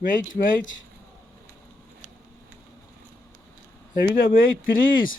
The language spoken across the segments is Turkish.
Wait, wait. Evde wait please.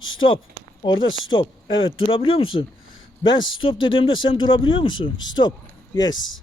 Stop. Orada stop. Evet durabiliyor musun? Ben stop dediğimde sen durabiliyor musun? Stop. Yes.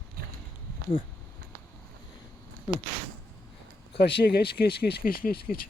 Karşıya geç, geç, geç, geç, geç, geç.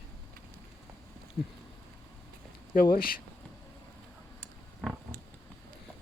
Yavaş.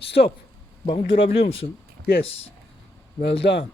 Stop. Bak durabiliyor musun? Yes. Well done.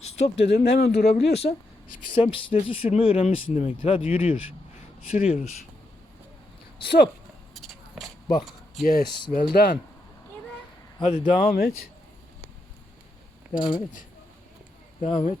Stop dediğinde hemen durabiliyorsan sen bisikleti sürmeyi öğrenmişsin demektir. Hadi yürüyoruz. Sürüyoruz. Stop. Bak. Yes. Well done. Hadi devam et. Devam et. Devam et.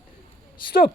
Stop.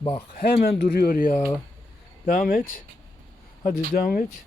Bak hemen duruyor ya. Devam et. Hadi devam et.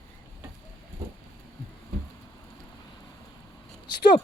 Stop.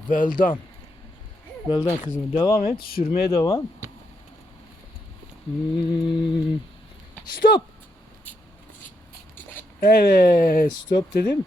Well done. Well done kızım. Devam et. Sürmeye devam. Hmm. Stop. Evet. Stop dedim.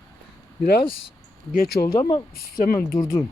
Biraz geç oldu ama hemen durdun.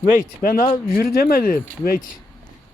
Wait. Ben daha yürü demedim. Wait.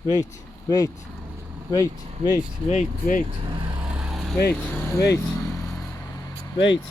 Wait. Wait. Wait. Wait. Wait. Wait. Wait. Wait. Wait.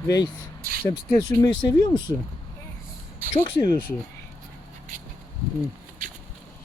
Wait. Sen bisiklet sürmeyi seviyor musun? Çok seviyorsun.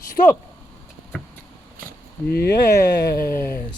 Stop. Yes.